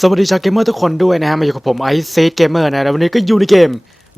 สวัสดีชาวเกมเมอร์ทุกคนด้วยนะฮะมาอยู่กับผมไอซ์เซเกมเมอร์นะแล้ววันนี้ก็อยู่ในเกม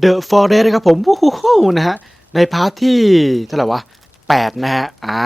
The Forest นะครับผมวู้ฮู้นะฮะในพาร์ทที่เท่าไหร่วะ8นะฮะอ่า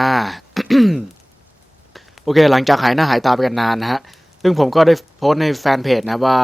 โอเค หลังจากหายหน้าหายตาไปกันนานนะฮะซึ่งผมก็ได้โพสต์ในแฟนเพจนะว่า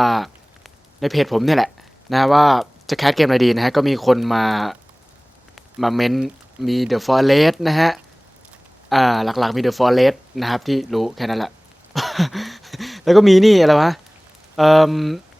ในเพจผมเนี่ยแหละนะว่าจะแคสเกมอะไรดีนะฮะก็มีคนมามาเม้นมี The Forest นะฮะอ่าหลักๆมี The Forest นะครับที่รู้แค่นั้นแหละ แล้วก็มีนี่อะไรวะเอ่อ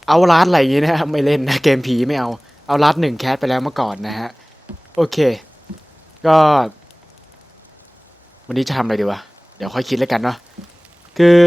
เอาลาดอะไรอย่างงี้นะฮะไม่เล่นนะเกมผีไม่เอาเอาลาดหนึ่งแคสไปแล้วเมื่อก่อนนะฮะโอเค ก็ วันนี้จะทำอะไรดีวะเดี๋ยวค่อยคิดแล้วกันเนาะคือ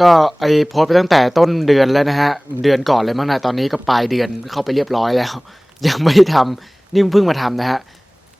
ก็ไอโพสไปตั้งแต่ต้นเดือนแล้วนะฮะ เดือนก่อนเลยมั้งนะตอนนี้ก็ปลายเดือนเข้าไปเรียบร้อยแล้ว ยังไม่ได้ทำนี่เพิ่งมาทำนะฮะ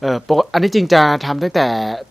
เอออันนี้จริงจะทำตั้งแต่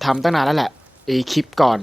ทำตั้งนานแล้วแหละไอคลิปก่อน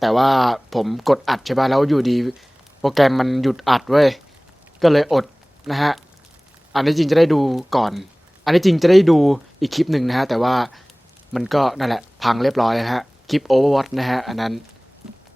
แต่ว่าผมกดอัดใช่ป่ะแล้วอยู่ดี โปรแกรมมันหยุดอัดเว้ยก็เลยอดนะฮะอันนี้จริงจะได้ดูก่อน อันนี้จริงจะได้ดูอีกคลิปหนึ่งนะฮะแต่ว่ามันก็นั่นแหละพังเรียบร้อยแล้วฮะคลิป Overwatch นะฮะอันนั้น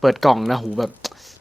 เปิดกล่องนะหูแบบ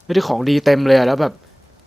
ไม่ได้ของดีเต็มเลยแล้วแบบ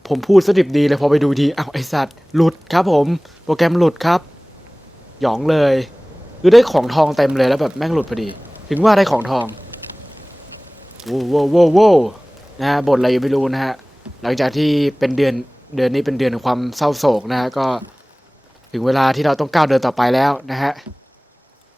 ผมพูดสดิบดีเลยพอไปดูทีอ้าวไอสัตว์หลุดครับผมโปรแกรมหลุดครับ หยองเลย คือได้ของทองเต็มเลยแล้วแบบแม่งหลุดพอดี ถึงว่าได้ของทอง ว้วโว้วโว้วโว้นะฮะบทอะไรยังไม่รู้นะฮะหลังจากที่เป็นเดือนเดือนนี้เป็นเดือนของความเศร้าโศกนะฮะก็ถึงเวลาที่เราต้องก้าวเดินต่อไปแล้วนะฮะ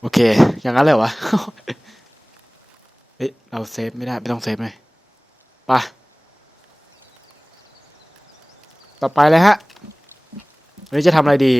โอเค อย่างนั้นเลยวะเฮ้ยเราเซฟไม่ได้ไม่ต้องเซฟเลยไปต่อไปเลยฮะวันนี้จะทำอะไรดี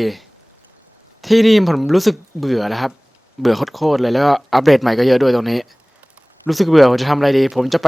ที่นี่ผมรู้สึกเบื่อนะครับ เบื่อโคตรๆเลยแล้วก็อัปเดตใหม่ก็เยอะด้วยตรงนี้ รู้สึกเบื่อผมจะทำอะไรดี ผมจะไป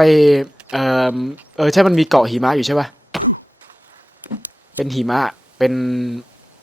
เออเออใช่มันมีเกาะหิมะอยู่ใช่ปะเป็นหิมะ เป็น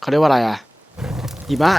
เขาเรียกว่าอะไรอะหิมะ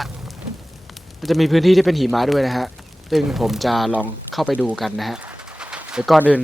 มันจะมีพื้นที่ที่เป็นหิมะด้วยนะฮะ ซึ่งผมจะลองเข้าไปดูกันนะฮะเดี๋ยวก่อนอื่น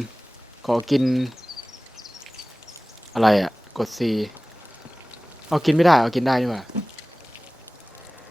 ขอกิน อะไรอะกด C เอากินไม่ได้ เอากินได้นี่หว่า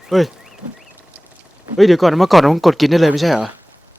เฮ้ย เฮ้ยเดี๋ยวก่อนเมื่อก่อนต้องกดกินได้เลยไม่ใช่เหรอ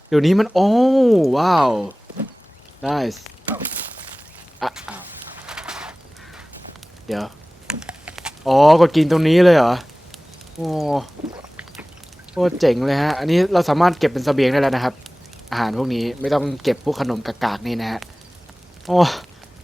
เดี๋ยวนี้มัน โอ้ ว้าว ได้อะเดี๋ยว อ๋อ กดกินตรงนี้เลยเหรอ โอ้โคตรเจ๋งเลยฮะ อันนี้เราสามารถเก็บเป็นเสบียงได้แล้วนะครับ อาหารพวกนี้ไม่ต้องเก็บพวกขนมกากๆนี่นะฮะ โอ้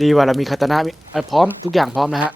ดีว่าเรามีคาตานะมีเอ่อพร้อมทุกอย่างพร้อมนะฮะ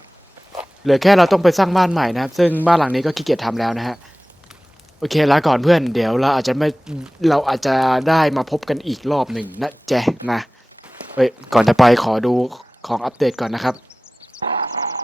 เหลือแค่เราต้องไปสร้างบ้านใหม่นะครับ ซึ่งบ้านหลังนี้ก็ขี้เกียจทำแล้วนะฮะ อเคลาก่อนเพื่อนเดี๋ยวเราอาจจะไม่เราอาจจะได้มาพบกันอีกรอบหนึ่งนะแจนะเฮ้ยก่อนจะไปขอดูของอัปเดตก่อนนะครับ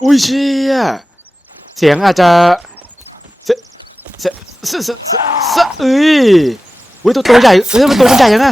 อุ้ยเชี่ยเสียงอาจจะเสเสเสเสเสเอ้ยอุ้ยตัวตัวใหญ่เอ้ยมันตัวมันใหญ่ยังไง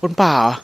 คนป่าเหรอ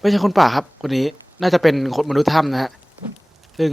ไม่ใช่คนป่าครับคนนี้น่าจะเป็นคนมนุษย์ถ้ำนะฮะซึ่ง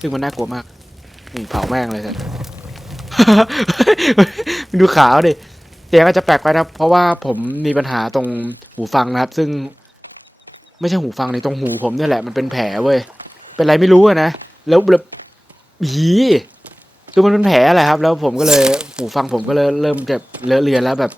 ซึ่งมันน่ากลัวมาก นี่เผาแม่งเลยสัสดูขาวดิเสียงอาจจะแปลกไปนะเพราะว่าผมมีปัญหาตรงหูฟังนะครับ ซึ่ง ไม่ใช่หูฟังในตรงหูผมเนี่ยแหละ มันเป็นแผลเว้ย เป็นไรไม่รู้อะนะ แล้วแบบหีคือมันเป็นแผลแหละครับ แล้วผมก็เลยหูฟังผมก็เลยเริ่มจะเลอะเลือนแล้วแบบ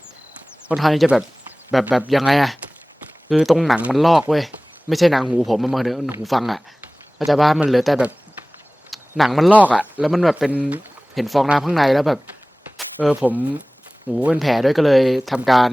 ค่อนข้างจะแบบแบบแบบยังไงอะคือตรงหนังมันลอกเว้ย ไม่ใช่หนังหูผมมันมาถึงหูฟังอะเข้าใจว่ามันเหลือแต่แบบ หนังมันลอกอะแล้วมันแบบเป็นเห็นฟองน้ำข้างในแล้วแบบ เออผมหูเป็นแผลด้วยก็เลยทำการ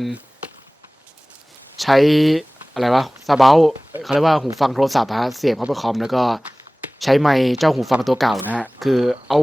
ใช้อะไรวะซาเบลเขาเรียกว่าหูฟังโทรศัพท์ฮะเสียบเข้าไปคอมแล้วก็ใช้ไมค์เจ้าหูฟังตัวเก่านะฮะคือเอา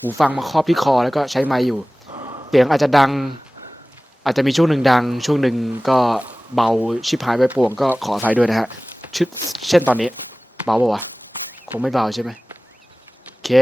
หูฟังมาครอบที่คอ แล้วก็ใช้ไมค์อยู่เสียงอาจจะดัง อาจจะมีช่วงหนึ่งดัง ช่วงหนึ่งก็เบาชิบหายไปป่วงก็ขออภัยด้วยนะฮะชดเช่นตอนนี้ เบาปะวะคงไม่เบาใช่ไหม เค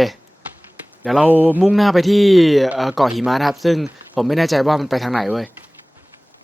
เดี๋ยวเรามุ่งหน้าไปที่เกาะหิมะนะครับ ซึ่งผมไม่แน่ใจว่ามันไปทางไหนเว้ย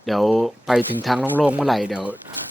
เดี๋ยวไปถึงทางโล่งๆเมื่อไหร่เดี๋ยว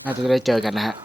น่าจะได้เจอกันนะฮะ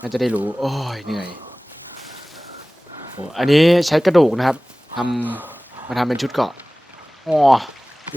น่าจะได้รู้ โอ้ยเหนื่อย โอ้อันนี้ใช้กระดูกนะครับทำมาทำเป็นชุดเกาะอ๋อ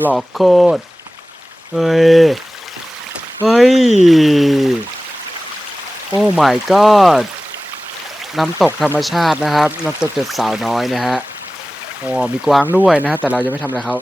หลอกโคตร เฮ้ย เฮ้ย โอ้ my god น้ำตกธรรมชาตินะครับ น้ำตกเจ็ดสาวน้อยนะฮะอ๋อมีกวางด้วยนะฮะแต่เรายังไม่ทำอะไรเขา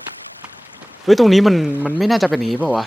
เฮ้ยตรงนี้มันมันไม่น่าจะเป็นอย่างนี้เปล่าวะ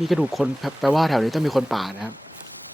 มีกระดูกคนแปลว่าแถวนี้ต้องมีคนป่านะครับ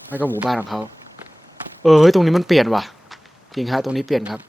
ไม่ก็หมู่บ้านของเขาเออเฮ้ยตรงนี้มันเปลี่ยนว่ะ จริงฮะตรงนี้เปลี่ยนครับ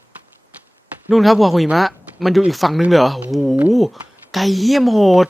นู่นครับวัวหิมะ มันอยู่อีกฝั่งนึงเหรอโอ้โหไก่เหี้ยมโหด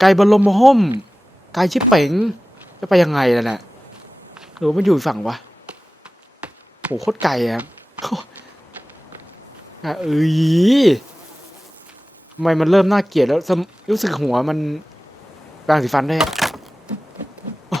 ไก่บรมห่มไก่ชิบเป๋งจะไปยังไงล่ะเนี่ยหรือว่ามันอยู่ฝั่งวะ หโคตรไก่อะอะเอ้ยทำไมมันเริ่มน่าเกลียดแล้วรู้สึกหัวมันแปรงสีฟันได้วยอะอ๋อ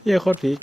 เหี้ยโคตรพีค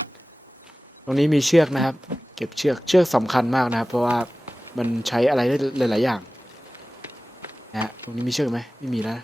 ตรงนี้มีเชือกนะครับ เก็บเชือกเชือกสำคัญมากนะครับ เพราะว่ามันใช้อะไรได้หลาย ๆ อย่างนะฮะตรงนี้มีเชือกไหมไม่มีแล้ว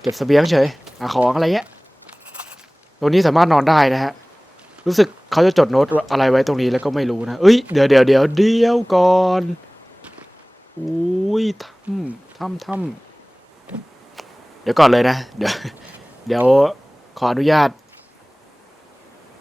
เก็บสเสบียงเฉยหาของอะไรเงี้ยตรงนี้สามารถนอนได้นะฮะ รู้สึกเขาจะจดโน้ตอะไรไว้ตรงนี้แล้วก็ไม่รู้นะเอ้ยเดี๋ยวเดี๋ยวเดี๋ยวเดี๋ยวก่อนอุ้ยถ้ำถ้ำถ้ำเดี๋ยวก่อนเลยนะ เดี๋ยวเดี๋ยวขออนุญาต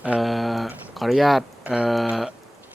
เอ่อขออนุญาต เอ่อ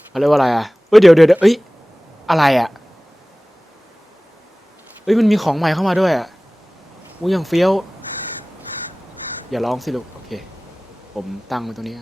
เขาเรียกว่าอะไรอะเอ้ยเดี๋ยวเดี๋ยวเอ้ยอะไรอะเอ้ยมันมีของใหม่เข้ามาด้วยอะอู้ยังเฟี้ยว อย่าร้องสิลูก โอเค ผมตั้งไว้ตรงนี้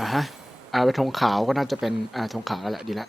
อ่าฮะอ่าเป็นธงขาวก็น่าจะเป็นอ่าธงขาวแล้วแหละดีละ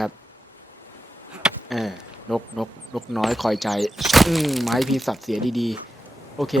ครับเออนกนกนกน้อยคอยใจ อืมไม้พีสัตว์เสียดีๆ โอเค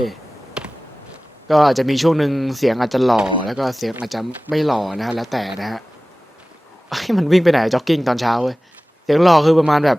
ก็อาจจะมีช่วงหนึ่งเสียงอาจจะหล่อแล้วก็เสียงอาจจะไม่หล่อนะฮะแล้วแต่นะฮะเอ้มันวิ่งไปไหนจ็อกกิ้งตอนเช้าเว้ยเสียงหล่อคือประมาณแบบ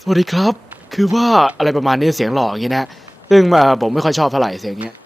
สวัสดีครับ คือว่าอะไรประมาณนี้เสียงหล่ออย่างนี้นะฮะซึ่งเออผมไม่ค่อยชอบเท่าไหร่เสียงเนี้ย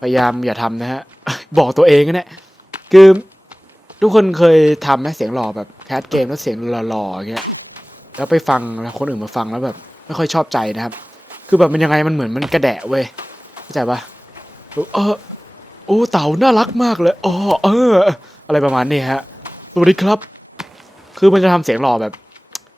พยายามอย่าทำนะฮะ บอกตัวเองนะเนี่ยคือทุกคนเคยทำไหมเสียงหล่อแบบแคสเกมแล้วเสียงหล่อๆอย่างเงี้ยแล้วไปฟังแล้วคนอื่นมาฟังแล้วแบบ ไม่ค่อยชอบใจนะครับ คือแบบมันยังไงมันเหมือนมันกระแดะเว้ยเข้าใจปะเออโอ้เต่าน่ารักมากเลยอ๋อเออ อะไรประมาณนี้ฮะสวัสดีครับ คือมันจะทำเสียงหล่อแบบ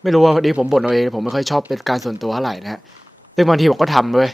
ไม่รู้ว่าพอดีผมบ่นเอาเองผมไม่ค่อยชอบเป็นการส่วนตัวเท่าไหร่นะฮะซึ่งบางทีผมก็ทำเว้ย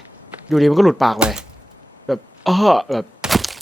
อยู่ดีมันก็หลุดปากไป เออแบบ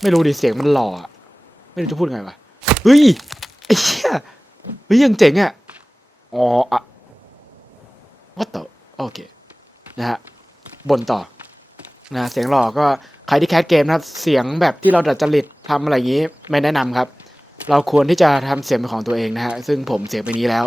ไม่รู้ดิเสียงมันหล่ออะไม่รู้จะพูดไงวะเฮ้ยไอ้เหี้ยเฮ้ยยังเจ๋งอะอ๋ออะ what the โอเคนะฮะบนต่อนะเสียงหล่อก็ใครที่แคสเกมนะครับเสียงแบบที่เราดัดจริตทำอะไรอย่างนี้ไม่แนะนำครับ เราควรที่จะทำเสียงเป็นของตัวเองนะฮะซึ่งผมเสียงเป็นนี้แล้ว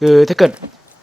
คือถ้าเกิด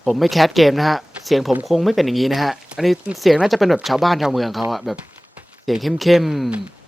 ผมไม่แคสเกมนะฮะเสียงผมคงไม่เป็นอย่างนี้นะฮะอันนี้เสียงน่าจะเป็นแบบชาวบ้านชาวเมืองเขาอะแบบ สียงเข้ม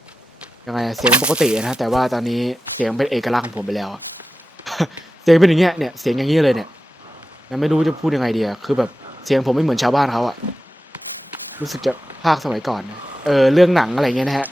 ๆยังไงเสียงปกตินะแต่ว่าตอนนี้เสียงเป็นเอกลักษณ์ของผมไปแล้วเสียงเป็นอย่างเงี้ยเนี่ยเสียงอย่างนี้เลยเนี่ยยังไม่รู้จะพูดยังไงดีอะคือแบบเสียงผมไม่เหมือนชาวบ้านเขาอะรู้สึกจะภาคสมัยก่อนนะเออเรื่องหนังอะไรเงี้ยนะฮะ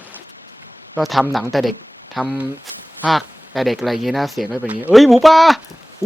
ก็ทำหนังแต่เด็กทำภาคแต่เด็กอะไรเงี้ยนะเสียงก็เป็นอย่างงี้เอ้ยหมูป่า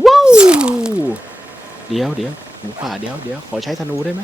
ว้าวเดี๋ยวเดี๋ยวหมูป่าเดี๋ยวเดี๋ยวขอใช้ธนูได้ไหม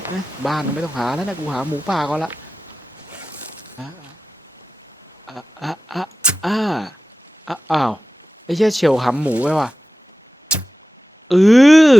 บ้านไม่ต้องหาแล้วนะกูหาหมูป่าก่อนละ อะอะอะอะอะอ้าวไอ้เชี่ยเฉียวหำหมูไปว่ะเออ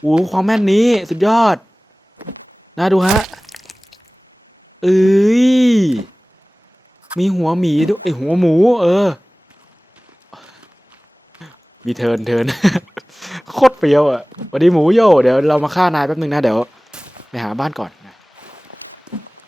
โอ้ความแม่นนี้สุดยอดน่าดูฮะเอ้ยมีหัวหมีด้วยไอหัวหมู เออ มีเทิร์นเทิร์นโคตรเปรี้ยวอะวัสดีหมูโยเดี๋ยวเรามาฆ่านายแป๊บนึงนะ เดี๋ยวไปหาบ้านก่อน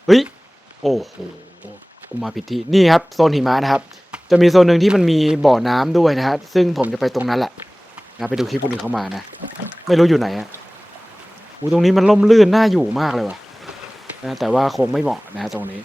เฮ้ย โอ้โห กูมาผิดที่นี่ครับโซนหิมะนะครับ จะมีโซนหนึ่งที่มันมีบ่อน้ำด้วยนะฮะซึ่งผมจะไปตรงนั้นแหละนะไปดูคลิปคนอื่นเข้ามานะ ไม่รู้อยู่ไหนอะอูตรงนี้มันล่มลื่นน่าอยู่มากเลยว่ะนะแต่ว่าคงไม่เหมาะนะฮะตรงนี้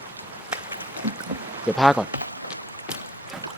เก็บผ้าก่อน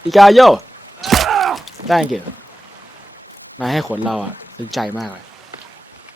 อีกาโยได้เกี่ยวนายให้ขนเราอะซึ้งใจมากเลย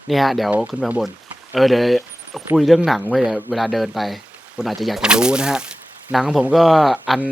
นี่ฮะเดี๋ยวขึ้นไปบน เออเดี๋ยวคุยเรื่องหนังไว้เดี๋ยวเวลาเดินไปคนอาจจะอยากจะรู้นะฮะ หนังของผมก็อัน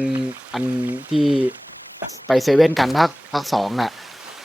อันที่ไปเซเว่นกันภาคภาคสองน่ะ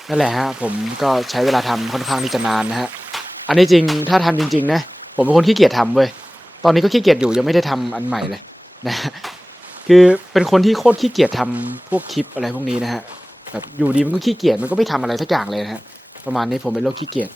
นั่นแหละฮะผมก็ใช้เวลาทำค่อนข้างที่จะนานนะฮะอันนี้จริงถ้าทำจริง ๆ นะ ผมเป็นคนขี้เกียจทำเว้ยตอนนี้ก็ขี้เกียจอยู่ยังไม่ได้ทำอันใหม่เลยนะคือเป็นคนที่โคตรขี้เกียจทำพวกคลิปอะไรพวกนี้นะฮะแบบอยู่ดีมันก็ขี้เกียจมันก็ไม่ทำอะไรสักอย่างเลยนะฮะประมาณนี้ผมเป็นโรคขี้เกียจ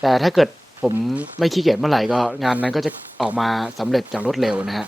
แต่ถ้าเกิดผมไม่ขี้เกียจเมื่อไหร่ก็งานนั้นก็จะออกมาสำเร็จอย่างรวดเร็วนะฮะ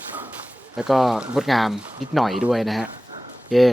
แล้วก็งดงามนิดหน่อยด้วยนะฮะเย่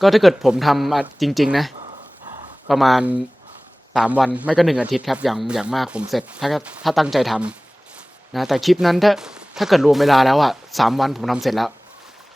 ก็ถ้าเกิดผมทำจริง ๆ นะ ประมาณสามวันไม่ก็หนึ่งอาทิตย์ครับ อย่างอย่างมากผมเสร็จ ถ้าถ้าตั้งใจทำนะแต่คลิปนั้นถ้าถ้าเกิดรวมเวลาแล้วอะสามวันผมทำเสร็จแล้ว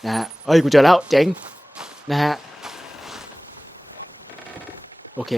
นะฮะเอ้ยกูเจอแล้วเจ๋งนะฮะโอเค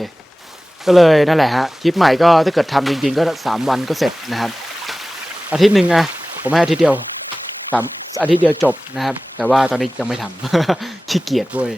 ก็เลยนั่นแหละฮะคลิปใหม่ก็ถ้าเกิดทำจริง ๆ ก็สามวันก็เสร็จนะครับ อาทิตย์หนึ่งอะผมให้อาทิตย์เดียว สามอาทิตย์เดียวจบนะครับ แต่ว่าตอนนี้ยังไม่ทำ ขี้เกียจเว้ย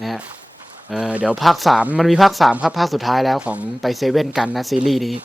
นะฮะเออเดี๋ยวภาคสามมันมีภาคสามครับภาคสุดท้ายแล้วของไปเซเว่นกันนะซีรีส์นี้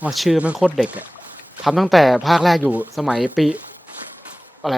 อ๋อชื่อมันโคตรเด็กอะทำตั้งแต่ภาคแรกอยู่สมัยปีอะไร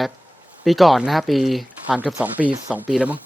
ปีก่อนนะฮะปีผ่านเกือบสองปีสองปีแล้วมั้ง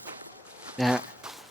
นะฮะ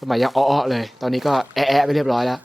สมัยยังอ้อเลย ตอนนี้ก็แอะๆไปเรียบร้อยแล้ว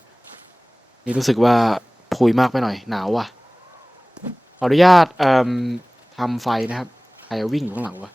นี่รู้สึกว่าพุยมากไปหน่อยหนาวว่ะขออนุญาตเอ่มทำไฟนะครับ ครวิ่งอยู่ข้างหลังวะ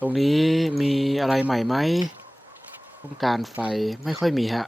ตรงนี้มีอะไรใหม่ไหม ต้องการไฟไม่ค่อยมีฮะ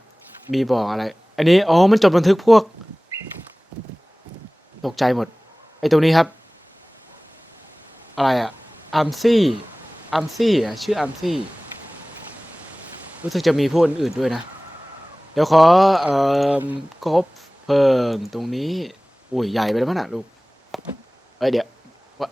มีบอกอะไร อันนี้ อ๋อ มันจดบันทึกพวก ตกใจหมด ไอ้ตรงนี้ครับ อะไรอะอัมซี่ อัมซี่อะชื่ออัมซี่ รู้สึกจะมีพวกอื่นๆด้วยนะ เดี๋ยวขอ เอ่อกบเพิ่มตรงนี้ อุ้ย ใหญ่ไปแล้วมั้งนะลูก เอ้ยเดี๋ยว วะ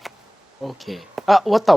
โอเคอะ what the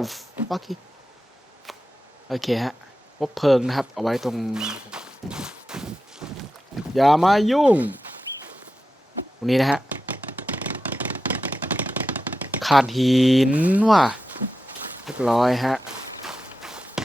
fuck โอเคฮะพบเพลิงนะครับ เอาไว้ตรง อย่ามายุ่ง ตรงนี้นะฮะขาดหินว่ะเรียบร้อยฮะ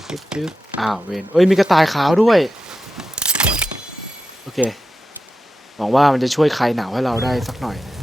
จึ๊บจึ๊บอ้าวเวนเอ้ยมีกระต่ายขาวด้วย โอเคหวังว่ามันจะช่วยคลายหนาวให้เราได้สักหน่อยนะ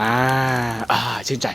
อ่า อ่า ชื่นใจ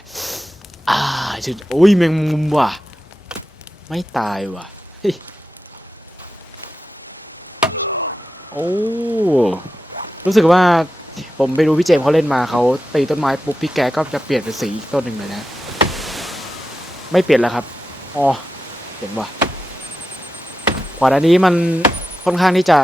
อ่า ชื่นโอ้ยแมงมุมว่ะ ไม่ตายว่ะ โอ้ รู้สึกว่าผมไปดูพี่เจมเขาเล่นมาเขาตีต้นไม้ปุ๊บพี่แกก็จะเปลี่ยนเป็นสีอีกต้นหนึ่งเลยนะ ไม่เปลี่ยนแล้วครับ อ๋อ เห็นว่ะขวานอันนี้มันค่อนข้างที่จะ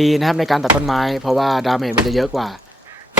ดีนะครับในการตัดต้นไม้ เพราะว่าดาเมจมันจะเยอะกว่า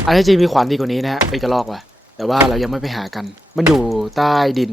อันที่จริงมีขวานดีกว่านี้นะฮะไอ้กระลอกว่ะ แต่ว่าเรายังไม่ไปหากัน มันอยู่ใต้ดิน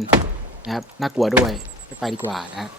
นะครับ น่ากลัวด้วยไม่ไปดีกว่านะฮะ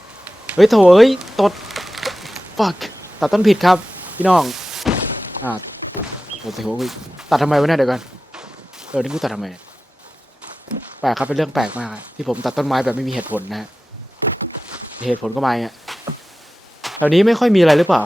เฮ้ยโถเอ้ยตด fuck ตัดต้นผิดครับ พี่น้อง อ่าโอ้โหตัดทำไมวะเนี่ยเดี๋ยวก่อนเออนี่กูตัดทำไมเนี่ยแปลกครับเป็นเรื่องแปลกมากที่ผมตัดต้นไม้แบบไม่มีเหตุผลนะฮะเหตุผลก็มาอะแถวนี้ไม่ค่อยมีอะไรหรือเปล่า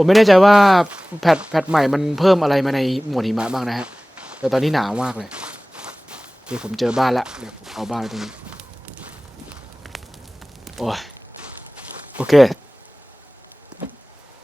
ผมไม่แน่ใจว่าแพทแพทใหม่มันเพิ่มอะไรมาในหมวดหิมะบ้างนะฮะ แต่ตอนนี้หนาวมากเลยโอเคผมเจอบ้านละเดี๋ยวผมเอาบ้านตรงนี้ โอ้ย โอเค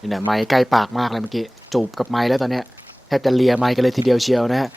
นี่เนี่ยไม้ใกล้ปากมากเลยเมื่อกี้จูบกับไม้แล้วตอนเนี้ยแทบจะเลียไม้กันเลยทีเดียวเชียวนะฮะ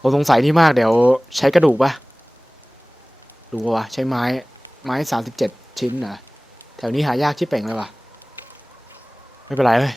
ผมสงสัยนี่มากเดี๋ยวใช้กระดูกปะดูปะวะใช้ไม้ไม้สามสิบเจ็ดชิ้นเหรอแถวนี้หายากชิบเป่งเลยว่ะ ไม่เป็นไรเว้ย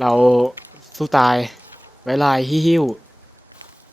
เราสู้ตายไว้ลายฮิ้ว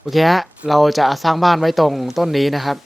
โอเคฮะเราจะสร้างบ้านไว้ตรงต้นนี้นะครับ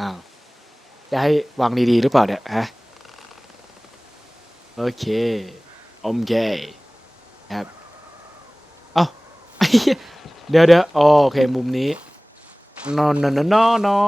อ้าวจะให้วางดีๆหรือเปล่าเนี่ยฮะโอเคโอเคครับเอ้าเดี๋ยวเดี๋ยวโอเคมุมนี้นอนนอนนอนนอ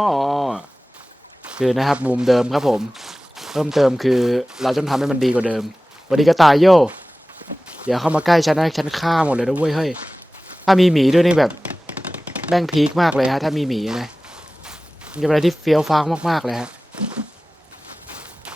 คือนะครับมุมเดิมครับผม เพิ่มเติมคือเราต้องทำให้มันดีกว่าเดิม วันนี้ก็ตายโยอย่าเข้ามาใกล้ฉันนะฉันฆ่าหมดเลยนะเว้ยเฮ้ยถ้ามีหมีด้วยนี่แบบแม่งพีคมากเลยฮะ ถ้ามีหมีนะมันจะเป็นอะไรที่เฟี้ยวฟ้าวมากๆเลยฮะ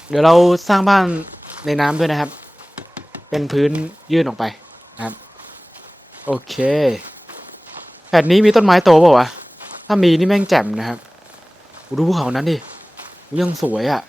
เดี๋ยวเราสร้างบ้านในน้ำด้วยนะครับ เป็นพื้นยื่นออกไปนะครับ โอเคแผ่นนี้มีต้นไม้โตเปล่าวะถ้ามีนี่แม่งแจ่มนะครับดูภูเขานั้นดิยังสวยอะ่ะ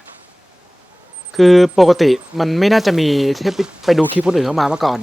คือปกติมันไม่น่าจะมีที่ไปไปดูคลิปคนอื่นเข้ามาเมื่อก่อน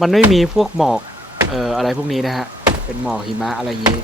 มันไม่มีพวกหมอกเอ่ออะไรพวกนี้นะฮะ เป็นหมอกหิมะอะไรอย่างนี้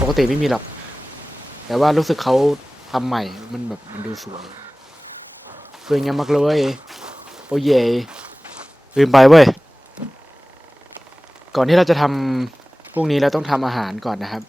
ปกติไม่มีหรอก แต่ว่ารู้สึกเขาทำใหม่ มันแบบมันดูสวยสวยงามมากเลยโอเยลืมไปเว้ย ก่อนที่เราจะทำพวกนี้เราต้องทำอาหารก่อนนะครับ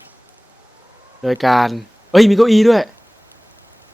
โดยการ เอ้ยมีเก้าอี้ด้วย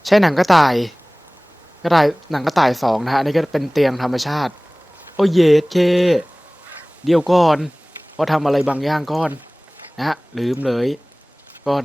ใช้หนังกระต่าย กระต่ายหนังกระต่ายสองนะฮะอันนี้ก็เป็นเตียงธรรมชาติ โอ้เยดเค เดี๋ยวก่อนพอทำอะไรบางอย่างก่อนนะฮะลืมเลยก่อน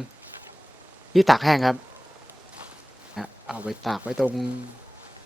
ที่ตากแห้งครับนะเอาไปตากไว้ตรง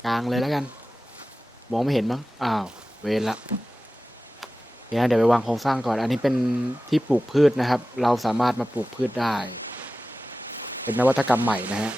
กลางเลยแล้วกัน มองไม่เห็นมั้งอ้าวเวรละเดี๋ยวนะเดี๋ยวไปวางโครงสร้างก่อน อันนี้เป็นที่ปลูกพืชนะครับ เราสามารถมาปลูกพืชได้ เป็นนวัตกรรมใหม่นะฮะ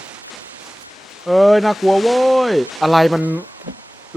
เอ้ยน่ากลัวโว้ยอะไรมัน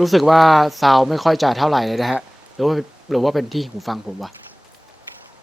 รู้สึกว่าซาวไม่ค่อยจะเท่าไหร่เลยนะฮะหรือว่าหรือว่าเป็นที่หูฟังผมวะ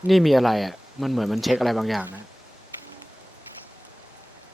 นี่มีอะไรอะ มันเหมือนมันเช็คอะไรบางอย่างนะ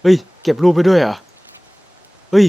เฮ้ย เก็บรูปไปด้วยเหรอเฮ้ย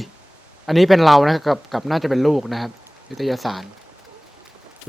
อันนี้เป็นเรานะกับกับน่าจะเป็นลูกนะครับนิตยสาร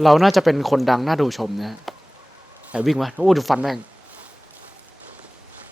เราน่าจะเป็นคนดังน่าดูชมนะฮะแต่วิ่งมาโอ้ดูฟันแม่ง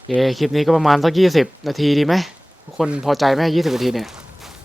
เคคลิปนี้ก็ประมาณสักยี่สิบนาทีดีไหม ทุกคนพอใจไหมยี่สิบนาทีเนี่ย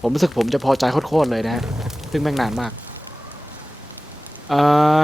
ผมรู้สึกผมจะพอใจโคตรๆเลยนะฮะ ซึ่งแม่งนานมาก เอ่อ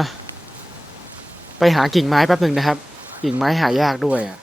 ไปหากิ่งไม้แป๊บหนึ่งนะครับ กิ่งไม้หายากด้วยอะ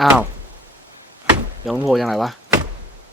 อ้าว เดี๋ยวมันโผล่ยังไงวะ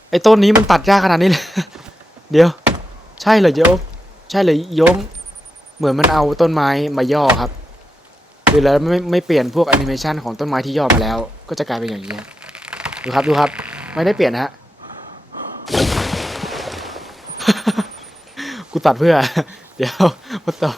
ไอ้ต้นนี้มันตัดยากขนาดนี้เลย เดี๋ยว ใช่เหรอโยมใช่เลยโยมเหมือนมันเอาต้นไม้มาย่อครับคือแล้วไม่ไม่เปลี่ยนพวกแอนิเมชันของต้นไม้ที่ย่อมาแล้ว ก็จะกลายเป็นอย่างนี้ ดูครับดูครับ ไม่ได้เปลี่ยนนะฮะกูตัดเพื่อ เดี๋ยวมาต่อ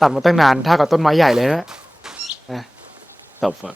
ตัดมาตั้งนานเท่ากับต้นไม้ใหญ่เลยนะนะตบฝัก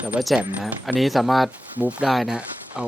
แต่ว่าแจ่มนะ อันนี้สามารถมูฟได้นะ เอา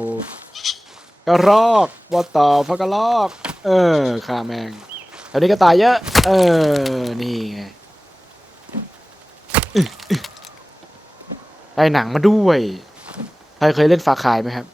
กระรอกวอต่อฟักกระรอก เออฆ่าแมงแถวนี้ก็ตายเยอะ เออ นี่ไงอึ๊ะอึ๊ะ ได้หนังมาด้วยใครเคยเล่นฟาคายไหมครับ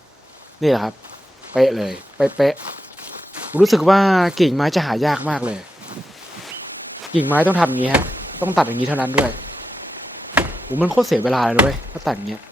นี่แหละครับ เป๊ะเลย เป๊ะเป๊ะรู้สึกว่ากิ่งไม้จะหายากมากเลย กิ่งไม้ต้องทำอย่างนี้ฮะ ต้องตัดอย่างนี้เท่านั้นด้วยโหมันโคตรเสียเวลาเลยด้วยถ้าตัดอย่างเงี้ย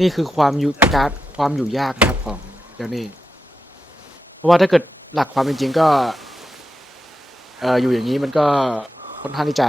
นี่คือความอยู่การความอยู่ยากนะครับของเจ้านี่เพราะว่าถ้าเกิดหลักความเป็นจริงก็ เอ่ออยู่อย่างนี้มันก็ค่อนข้างที่จะ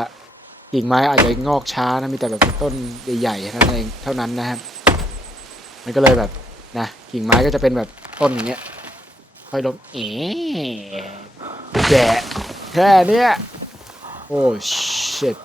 กิ่งไม้อาจจะงอกช้านะมีแต่แบบต้นใหญ่ๆเท่านั้นเองเท่านั้นนะครับ มันก็เลยแบบนะกิ่งไม้ก็จะเป็นแบบต้นอย่างเงี้ยค่อยล้มเอ๋แดะแค่เนี้ยโอ้ชิต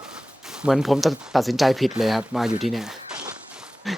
เหมือนผมจะตัดสินใจผิดเลยครับ มาอยู่ที่เนี่ย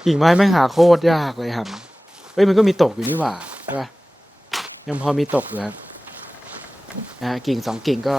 กิ่งไม้แม่งหาโคตรยากเลยครับเฮ้ยมันก็มีตกอยู่นี่หว่าใช่ปะยังพอมีตกอยู่ครับนะฮะกิ่งสองกิ่งก็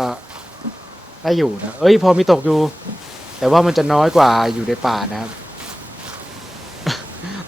ได้อยู่นะ เอ้ย พอมีตกอยู่ แต่ว่ามันจะน้อยกว่าอยู่ในป่านะครับ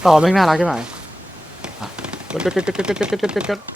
ต่อแม่งน่ารักใช่ไหม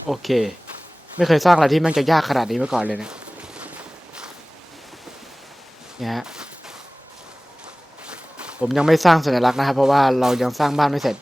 โอเค ไม่เคยสร้างอะไรที่แม่งจะยากขนาดนี้มาก่อนเลยนะเนี่ยฮะผมยังไม่สร้างสัญลักษณ์นะครับ เพราะว่าเรายังสร้างบ้านไม่เสร็จ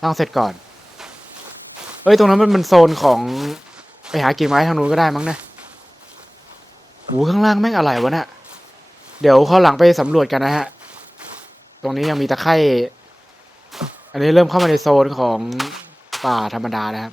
สร้างเสร็จก่อน เอ้ยตรงนั้นมันเป็นโซนของไปหากิ่งไม้ทางนู้นก็ได้มั้งนะอ้ข้างล่างแม่งอะไรวะเนะี่ย เดี๋ยวข้าหลังไปสำรวจกันนะฮะ ตรงนี้ยังมีตะไคร่ อันนี้เริ่มเข้ามาในโซนของป่าธรรมดานะครับ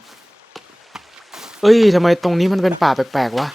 เอ้ยทำไมตรงนี้มันเป็นป่าแปลกๆวะ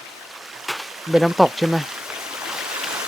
เป็นน้ำตกใช่ไหม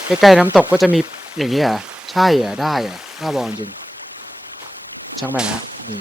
ใกล้ๆน้ำตกก็จะมีอย่างนี้อะ ใช่อะ ได้อะน่าบอลจริง ช่างแม่นะนี่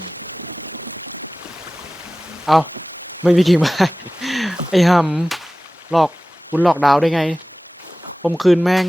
เอาไม่มีกิ่งไม้ไอ้หำหลอกคุณหลอกดาวได้ไง ผมคืนแม่ง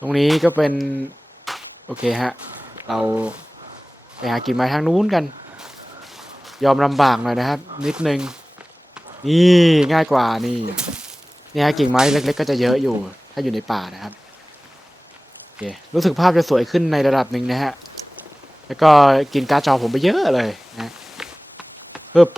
ตรงนี้ก็เป็น โอเคฮะ เราไปหากิ่งไม้ทางนู้นกัน ยอมลำบากหน่อยนะครับ นิดนึง นี่ง่ายกว่านี่นี่ฮะกิ่งไม้เล็ก ๆ ก็จะเยอะอยู่ ถ้าอยู่ในป่านะครับโอเครู้สึกภาพจะสวยขึ้นในระดับหนึ่งนะฮะแล้วก็กินการ์ดจอผมไปเยอะเลยนะฮึบ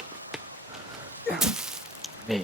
นี่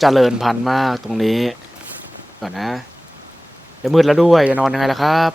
เจริญพันธุ์มากตรงนี้ ก่อนนะ จะมืดแล้วด้วยจะนอนยังไงล่ะครับ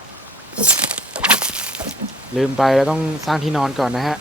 ลืมไปแล้วต้องสร้างที่นอนก่อนนะฮะ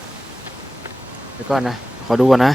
เดี๋ยวก่อนนะขอดูก่อนนะ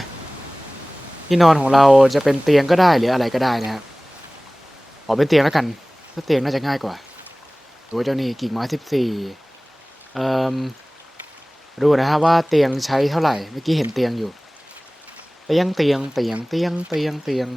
ที่นอนของเราจะเป็นเตียงก็ได้หรืออะไรก็ได้นะครับขอเป็นเตียงแล้วกันถ้าเตียงน่าจะง่ายกว่า ตัวเจ้านี่กิ่งไม้สิบสี่เอ่อดูนะฮะว่าเตียงใช้เท่าไหร่เมื่อกี้เห็นเตียงอยู่เตียงเตียงเตียงเตียงเตียงเตียง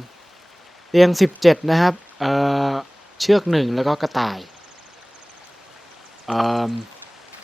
เตียงสิบเจ็ดนะครับ เอ่อ เชือกหนึ่งแล้วก็กระต่าย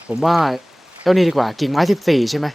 ผมว่าเจ้านี่ดีกว่ากิ่งไม้สิบสี่ใช่ไหม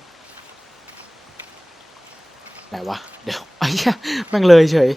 ไหนวะเดี๋ยวไอ้เหี้ยแม่งเลยเฉย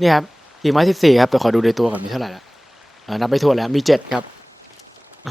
นี่ครับกิ่งไม้สิบสี่ครับแต่ขอดูในตัวก่อนมีเท่าไหร่ละนับไปทั่วแล้วมีเจ็ดครับ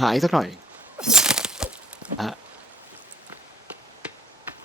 หาอีกสักหน่อยอะ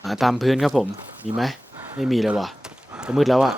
หาตามพื้นครับผม มีไหม ไม่มีเลยว่ะจะมืดแล้วอะ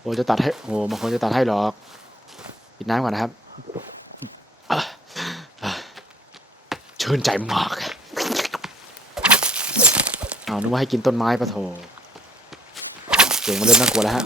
โอ้จะตัดให้โอ้บางคนจะตัดให้หรอกปิดน้ำก่อนนะครับชื่นใจมากเอานึกว่าให้กินต้นไม้ปะโถเสียงมันเริ่มน่ากลัวแล้วฮะ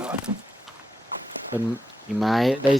ต้นหิมไม้ได้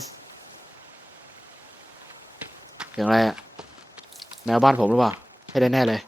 เสียงอะไรอะแมวบ้านผมหรือเปล่าใช่แน่เลย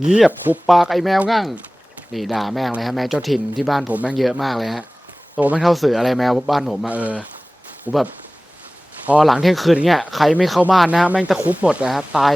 เงียบหุบปากไอ้แมวงั่งนี่ด่าแม่งเลยฮะแมวเจ้าถิ่นที่บ้านผมแม่งเยอะมากเลยฮะ โตแม่เท่าเสืออะไรแมวบ้านผมมาเออผมแบบ พอหลังเที่ยงคืนอย่างเงี้ยใครไม่เข้าบ้านนะฮะแม่งตะคุบหมดนะครับตาย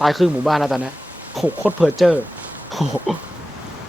ตายครึ่งหมู่บ้านแล้วตอนนี้โหโคตรเพอร์เจอร์โอ้โห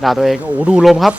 ด่าตัวเองโอ้ดูลมครับ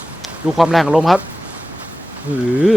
ดูความแรงของลมครับหือ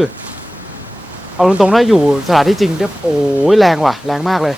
เอาตรงๆนะอยู่สถานที่จริงเนี่ยโอ้ยแรงว่ะ แรงมากเลย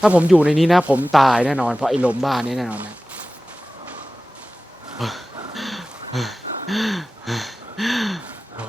ถ้าผมอยู่ในนี้นะ ผมตายแน่นอนเพราะไอ้ลมบ้านนี้แน่นอนนะ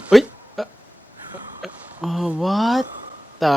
เอ้ยเอ่อเออ what the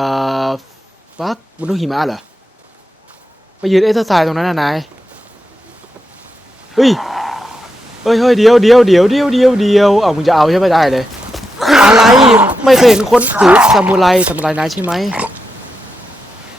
fuck บนลูกหิมะเหรอ ไปยืนเอ็กซ์ไซส์ตรงนั้นนะนาย เฮ้ย เฮ้ยเฮ้ยเดี๋ยวเดี๋ยวเดี๋ยวเดี๋ยวเดี๋ยวเดี๋ยวเอามึงจะเอาใช่ไหมได้เลย อะไร ไม่เคยเห็นคนถือซามูไรซามูไรนายใช่ไหม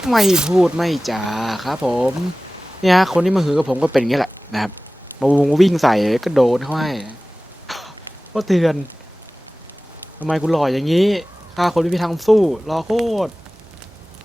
ไม่พูดไม่จาครับผม เนี่ยคนที่มาหือกับผมก็เป็นอย่างนี้แหละนะครับ มาวงวิ่งใส่ก็โดนเขาให้ก็เตือนทำไมคุณหล่ออย่างนี้ ฆ่าคนไม่มีทางสู้ รอโคตร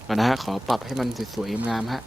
ก่อนนะฮะ ขอปรับให้มันสวยๆงามฮะ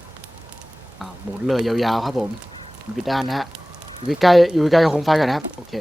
อ้าวหมุนเลยยาวๆครับผมอยู่ด้านนะฮะ อยู่ใกล้อยู่ใกล้กับโคมไฟก่อนนะครับ โอเค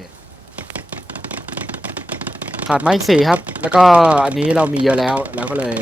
ขาดไม้สี่ครับ แล้วก็อันนี้เรามีเยอะแล้ว แล้วก็เลย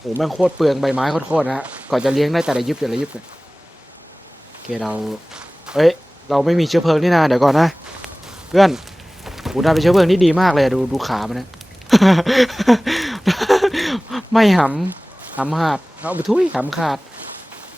โอ้แม่งโคตรเปลืองใบไม้โคตรๆนะฮะ ก่อนจะเลี้ยงได้แต่ละยิบแต่ละยิบเนี่ยโอเคเรา เอ้ย เราไม่มีเชื้อเพลิงนี่นะ เดี๋ยวก่อนนะ เพื่อนโหนาเป็นเชื้อเพลิงที่ดีมากเลย ดูดูขามันนะ ไม่หำหำหาดเอาไปทุยหำขาด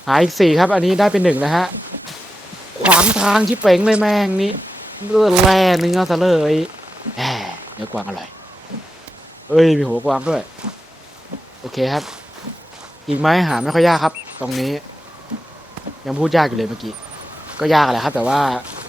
หายอีกสี่ครับ อันนี้ได้เป็นหนึ่งนะฮะ ขวางทางชิบเป่งเลยแม่งนี่เลือดแร่เนื้อซะเลยแหมเนื้อกวางอร่อย เอ้ย มีหัวกวางด้วย โอเคครับ อีกไหมหาไม่ค่อยยากครับ ตรงนี้ ยังพูดยากอยู่เลยเมื่อกี้ ก็ยากแหละครับ แต่ว่า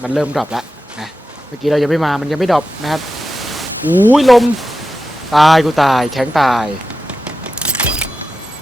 มันเริ่มดรอปแล้วนะ เมื่อกี้เรายังไม่มา มันยังไม่ดรอปนะครับ อุ้ยลม ตายกูตายแข็งตาย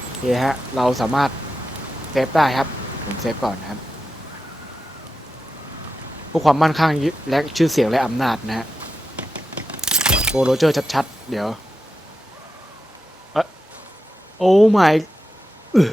โอเคฮะเราสามารถเซฟได้ครับ ผมเซฟก่อนนะครับเพื่อความมั่นคงและชื่อเสียงและอำนาจนะฮะโกโรเจอร์ชัดๆ เดี๋ยวเอะโอ้ my เอ่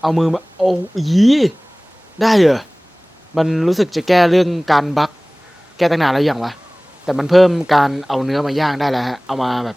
เอามือมา โอ้ยีได้เหรอ มันรู้สึกจะแก้เรื่องการบั๊กแก้ตั้งนานแล้วอย่างวะ แต่มันเพิ่มการเอาเนื้อมาย่างได้แล้วฮะ เอามาแบบ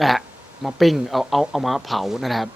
นะฮะมาปิ้งเอาเอาเอามาเผานะครับ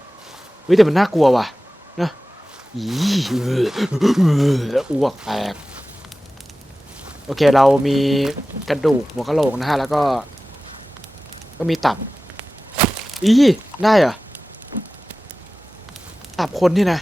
เฮ้ยแต่มันน่ากลัวว่ะเนะอีเอออ้วอ้วกแตกโอเคเรามีกระดูกหัวกะโหลกนะฮะแล้วก็ ก็มีตับอีได้เหรอตับคนที่นะ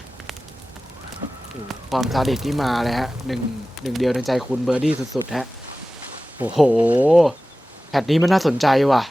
ความซาดิสที่มาเลยฮะหนึ่งหนึ่งเดียวในใจคุณเบอร์ดี้สุดๆฮะโอ้โหแพทนี้มันน่าสนใจว่ะ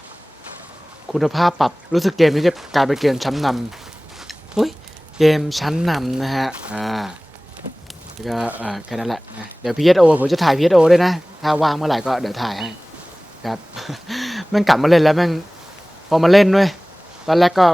คุณภาพปรับรู้สึกเกมนี้จะกลายเป็นเกมชั้นนำเฮ้ยเกมชั้นนำนะฮะอ่าแล้วก็เอ่อแค่นั้นแหละนะเดี๋ยว PSO ผมจะถ่าย PSO ด้วยนะ ถ้าว่างเมื่อไหร่ก็เดี๋ยวถ่ายให้ครับแม่งกลับมาเล่นแล้วแม่งพอมาเล่นด้วยตอนแรกก็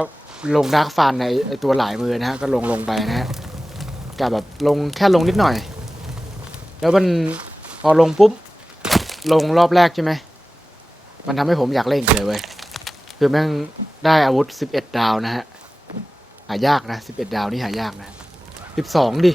ลงดาร์กฟันในไอ้ตัวหลายมือนะฮะก็ลงลงไปนะฮะกับแบบลงแค่ลงนิดหน่อย แล้วมันพอลงปุ๊บลงรอบแรกใช่ไหมมันทำให้ผมอยากเล่นอีกเลยเว้ย คือแม่งได้อาวุธ11ดดาวนะฮะ หายากนะ11ดดาวนี่หายากนะ12ดิ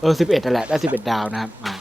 เออ11นั่นแหละได้11ดดาวนะครับมา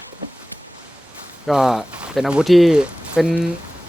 ก็เป็นอาวุธที่เป็น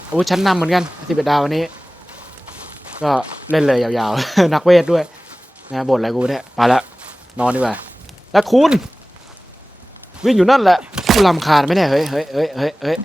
อาวุธชั้นนำเหมือนกัน11ดดาววันนี้ ก็เล่นเลยยาวๆ นักเวทด้วย นะบ่นอะไรกูเนี่ยไปละนอนดีกว่า แล้วคุณ วิ่งอยู่นั่นแหละกูลำคาญไหมเนี่ยเฮ้ยเฮ้ยเฮ้ยเฮ้ยเฮ้ย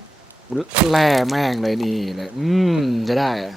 แล่แม่งเลยนี่เลย อืมจะได้อะ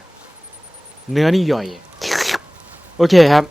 เนื้อนี่ย่อย โอเคครับ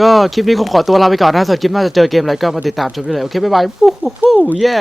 ก็คลิปนี้คงขอตัวลาไปก่อนนะส่วนคลิปหน้าจะเจอเกมอะไรก็มาติดตามชมได้เลย โอเค บ๊ายบายวู้ฮู้เย่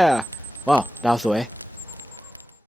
ว้าว ดาวสวย